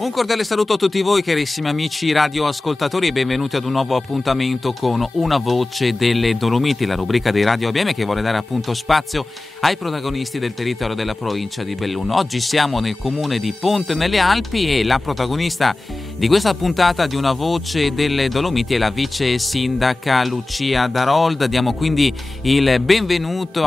Un cordiale saluto a tutti voi carissimi amici radioascoltatori e benvenuti ad un nuovo appuntamento con Una voce delle Dolomiti, la rubrica dei Radio ABM che vuole dare appunto spazio ai protagonisti del territorio della provincia di Belluno. Oggi siamo nel comune di Ponte nelle Alpi e la protagonista di questa puntata di Una voce delle Dolomiti è la vice sindaca Lucia Darold. Diamo quindi il benvenuto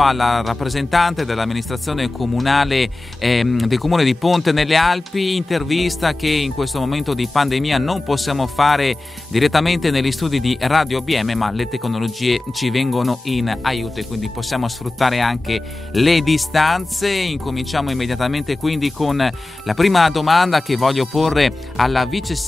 alla rappresentante dell'amministrazione comunale ehm, del comune di Ponte nelle Alpi, intervista che in questo momento di pandemia non possiamo fare direttamente negli studi di Radio BM, ma le tecnologie ci vengono in aiuto e quindi possiamo sfruttare anche le distanze. Incominciamo immediatamente quindi con la prima domanda che voglio porre alla vice sindaca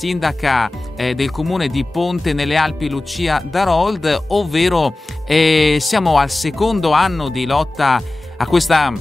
eh, del comune di Ponte nelle Alpi Lucia Darold, ovvero eh, siamo al secondo anno di lotta a questa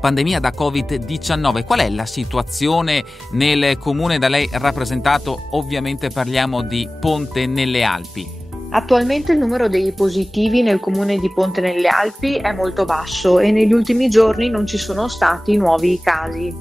pandemia da Covid-19. Qual è la situazione nel comune da lei rappresentato? Ovviamente parliamo di Ponte nelle Alpi. Attualmente il numero dei positivi nel comune di Ponte nelle Alpi è molto basso e negli ultimi giorni non ci sono stati nuovi casi.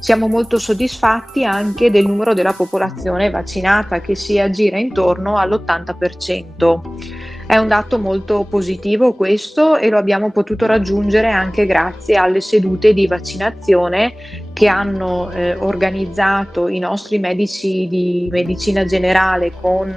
Siamo molto soddisfatti anche del numero della popolazione vaccinata che si aggira intorno all'80%. È un dato molto positivo questo e lo abbiamo potuto raggiungere anche grazie alle sedute di vaccinazione che hanno eh, organizzato i nostri medici di medicina generale con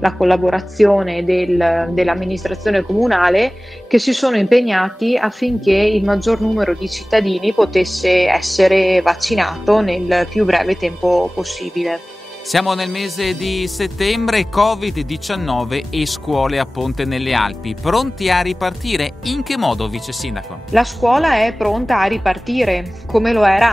la collaborazione del, dell'amministrazione comunale che si sono impegnati affinché il maggior numero di cittadini potesse essere vaccinato nel più breve tempo possibile. Siamo nel mese di settembre, Covid-19 e scuole a Ponte nelle Alpi. Pronti a ripartire? In che modo, vice sindaco? La scuola è pronta a ripartire, come lo era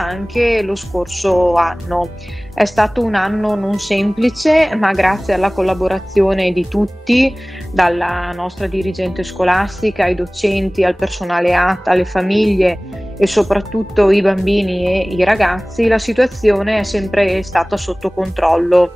anche lo scorso anno. È stato un anno non semplice, ma grazie alla collaborazione di tutti, dalla nostra dirigente scolastica, ai docenti, al personale ATA, alle famiglie e soprattutto i bambini e i ragazzi, la situazione è sempre stata sotto controllo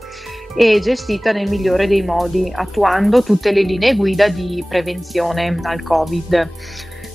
e gestita nel migliore dei modi, attuando tutte le linee guida di prevenzione al Covid.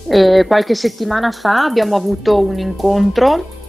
Eh, qualche settimana fa abbiamo avuto un incontro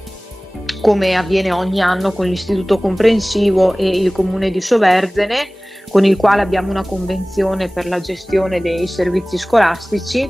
come avviene ogni anno con l'Istituto Comprensivo e il Comune di Soverzene, con il quale abbiamo una convenzione per la gestione dei servizi scolastici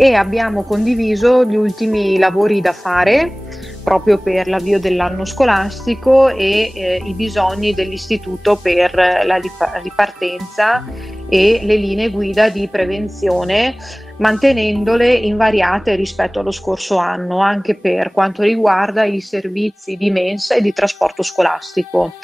e abbiamo condiviso gli ultimi lavori da fare proprio per l'avvio dell'anno scolastico e eh, i bisogni dell'istituto per la ripartenza e le linee guida di prevenzione mantenendole invariate rispetto allo scorso anno anche per quanto riguarda i servizi di mensa e di trasporto scolastico.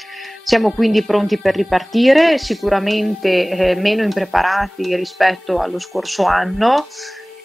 Siamo quindi pronti per ripartire, sicuramente eh, meno impreparati rispetto allo scorso anno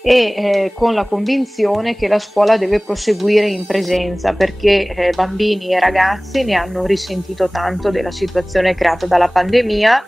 e eh, con la convinzione che la scuola deve proseguire in presenza perché eh, bambini e ragazzi ne hanno risentito tanto della situazione creata dalla pandemia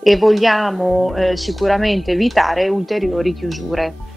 e vogliamo eh, sicuramente evitare ulteriori chiusure.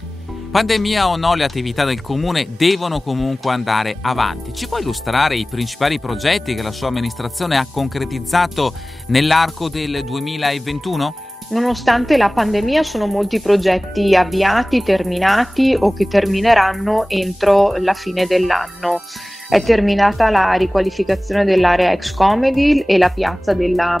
Pandemia o no, le attività del comune devono comunque andare avanti. Ci può illustrare i principali progetti che la sua amministrazione ha concretizzato nell'arco del 2021? Nonostante la pandemia sono molti progetti avviati, terminati o che termineranno entro la fine dell'anno. È terminata la riqualificazione dell'area ex comedy e la piazza della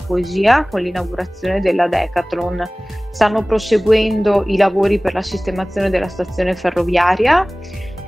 poesia con l'inaugurazione della Decathlon. Stanno proseguendo i lavori per la sistemazione della stazione ferroviaria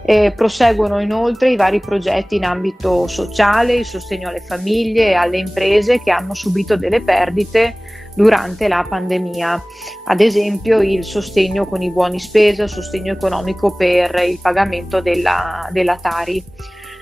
eh, proseguono inoltre i vari progetti in ambito sociale, il sostegno alle famiglie e alle imprese che hanno subito delle perdite durante la pandemia, ad esempio il sostegno con i buoni spesa, il sostegno economico per il pagamento della, della Tari.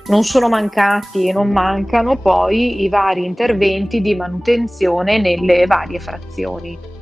Non sono mancati e non mancano poi i vari interventi di manutenzione nelle varie frazioni.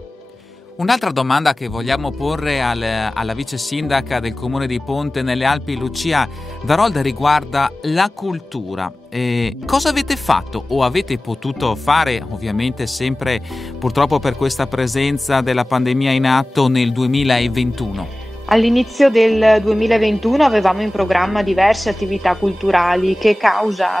Un'altra domanda che vogliamo porre al, alla vice sindaca del comune di Ponte nelle Alpi, Lucia Darolda, riguarda la cultura. Eh, cosa avete fatto o avete potuto fare, ovviamente sempre purtroppo per questa presenza della pandemia in atto nel 2021? All'inizio del 2021 avevamo in programma diverse attività culturali che causa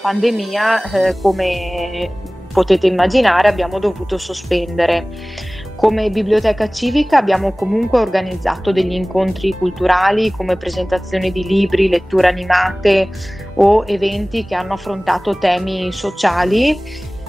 pandemia, eh, come potete immaginare, abbiamo dovuto sospendere Come biblioteca civica abbiamo comunque organizzato degli incontri culturali come presentazioni di libri, letture animate o eventi che hanno affrontato temi sociali,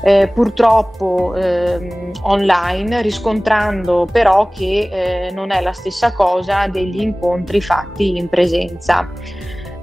eh, purtroppo eh, online, riscontrando però che eh, non è la stessa cosa degli incontri fatti in presenza.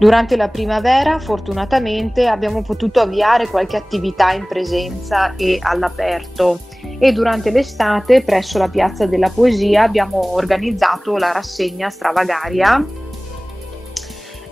Durante la primavera fortunatamente abbiamo potuto avviare qualche attività in presenza e all'aperto e durante l'estate presso la Piazza della Poesia abbiamo organizzato la rassegna Stravagaria,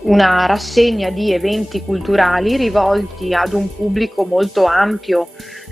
una rassegna di eventi culturali rivolti ad un pubblico molto ampio,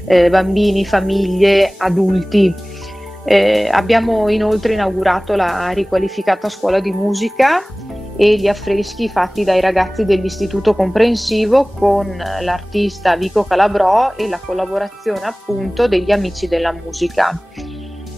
eh, bambini, famiglie, adulti. Eh, abbiamo inoltre inaugurato la riqualificata scuola di musica e gli affreschi fatti dai ragazzi dell'Istituto Comprensivo con l'artista Vico Calabrò e la collaborazione appunto degli Amici della Musica.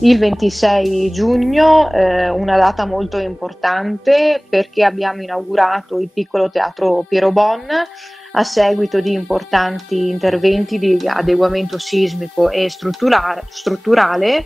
Il 26 giugno, eh, una data molto importante perché abbiamo inaugurato il piccolo teatro Piero Bon a seguito di importanti interventi di adeguamento sismico e strutturale,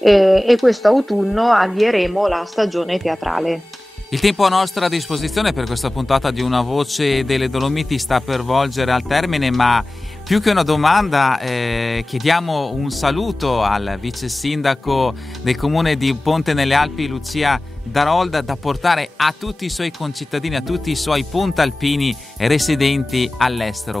eh, e questo autunno avvieremo la stagione teatrale. Il tempo a nostra disposizione per questa puntata di Una voce delle Dolomiti sta per volgere al termine, ma più che una domanda eh, chiediamo un saluto al vice sindaco del comune di Ponte nelle Alpi, Lucia Darolda, da portare a tutti i suoi concittadini, a tutti i suoi pontalpini residenti all'estero.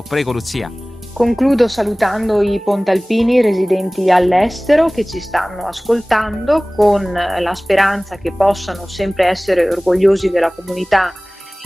Prego Lucia. Concludo salutando i pontalpini residenti all'estero che ci stanno ascoltando con la speranza che possano sempre essere orgogliosi della comunità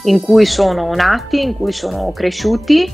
in cui sono nati, in cui sono cresciuti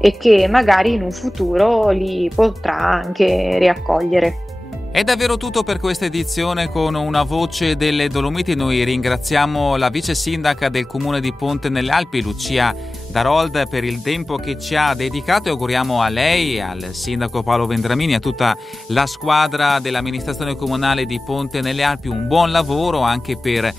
e che magari in un futuro li potrà anche riaccogliere. È davvero tutto per questa edizione con una voce delle Dolomiti. Noi ringraziamo la vice sindaca del comune di Ponte nelle Alpi, Lucia Darold per il tempo che ci ha dedicato e auguriamo a lei, al sindaco Paolo Vendramini, a tutta la squadra dell'amministrazione comunale di Ponte nelle Alpi un buon lavoro anche per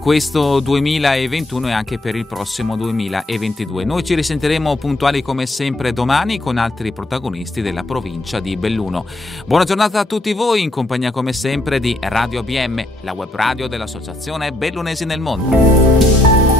questo 2021 e anche per il prossimo 2022. Noi ci risentiremo puntuali come sempre domani con altri protagonisti della provincia di Belluno. Buona giornata a tutti voi in compagnia come sempre di Radio ABM, la web radio dell'Associazione Bellunesi nel Mondo.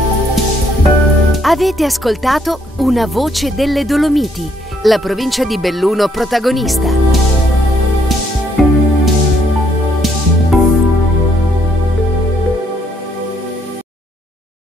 Avete ascoltato Una voce delle Dolomiti, la provincia di Belluno protagonista.